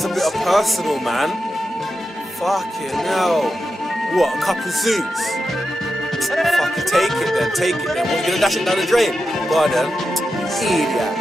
is a bit of personal, man. Fucking hell. What, a couple suits? Fucking take it then, take it then. What, you gonna dash it down the drain? Go then. Idiot.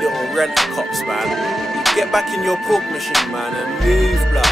You little rent cops, man. Get back in your pork machine, man, and move, blood.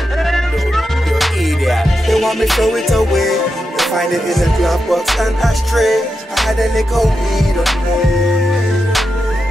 Little, little idiot. They want me throw it away. They find it in the glove box and ashtray. I had a little weed on me.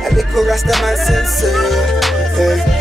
A little rasta man. Hey,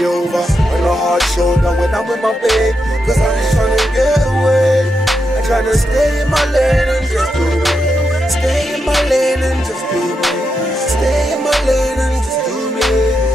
me over on a hard shoulder when I'm with my babe. Cause I'm just trying to get away. I'm trying to stay in my lane and just do me. Stay in my lane and just do me. Stay in my lane and just do me.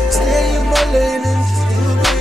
Stay in my lane and just do me.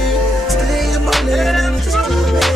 Stay in my lane and just do me.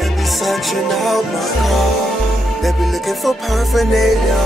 They be searching out my car. They be looking for paraphernalia.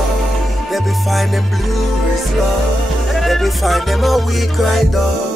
They be finding blue Rizla. They be finding my weed grinder.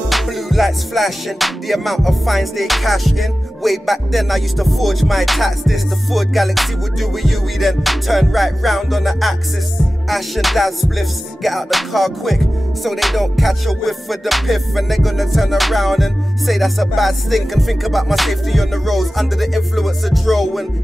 Lights flashing, the amount of fines they cash in. Way back then, I used to forge my tax. This the Ford Galaxy would do with you. We then turn right round on the axis. Ash and dad spliffs, get out the car quick so they don't catch a whiff of the piff. And they're gonna turn around and say that's a bad stink. And think about my safety on the roads under the influence of dro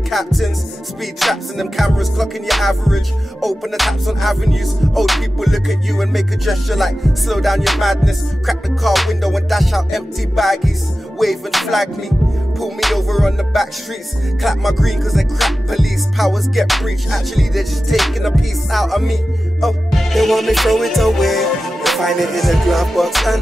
captains, speed traps, and them cameras clocking your average. Open the taps on avenues. Old people look at you and make a gesture like slow down your madness. Crack the car window and dash out empty baggies. Wave and flag me. Pull me over on the back streets. Clap my green cause they crack police. Powers get breached. Actually, they're just taking a piece out of me. Oh, they want me throw it away. Find it in the glove box and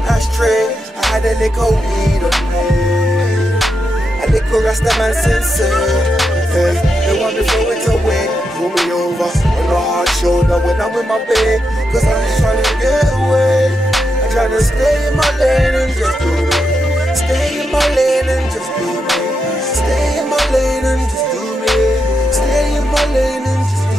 ashtray. I had a little weed on me. A little rasta man sincere. Hey, they want me throw it away. Pull me over on the hard shoulder when I'm with my babe. Cause I'm just trying to get away. I'm trying to stay in my lane and just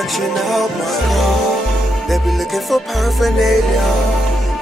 Searching out my. They be looking for paraphernalia.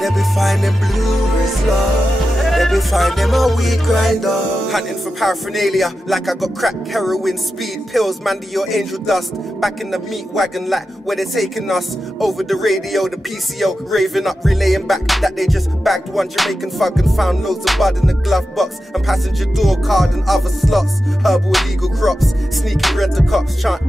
They be finding blue Rizla. They be finding my weed grinder. Hunting for paraphernalia, like I got crack, heroin, speed, pills, Mandy, your angel dust. Back in the meat wagon, like where they're taking us. Over the radio, the PCO, raving up, relaying back that they just bagged one Jamaican fuck and found loads of bud in the glove box. And passenger door card and other slots. Herbal illegal crops, sneaky renter cops, chant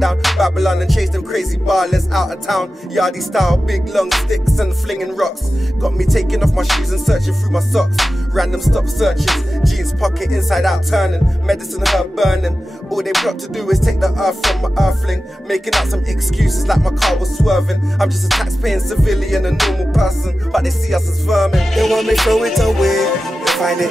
down Babylon and chase them crazy ballers out of town. Yardie style, big long sticks and flinging rocks. Got me taking off my shoes and searching through my socks. Random stop searches, jeans pocket inside out turning, medicine herb burning. All they plot to do is take the earth from my earthling, making up some excuses like my car was swerving. I'm just a tax-paying civilian, a normal person, but they see us as vermin. They want me throw it away. They find it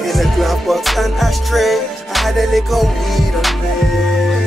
in the glove box and ashtray. I had a little weed on me.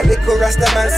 A little rasta man.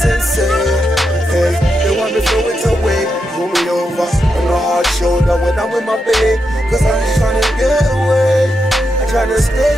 Hey, they want me throw it away. Pull me over on the hard shoulder when I'm with my babe. Cause I'm just trying to get away. I'm trying to stay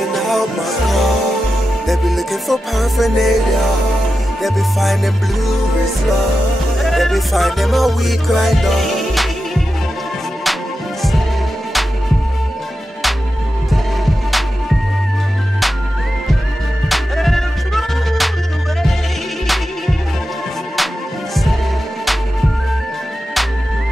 searching out my car. They be looking for paraphernalia. They be finding blue Rizla. They be finding my weed grinder.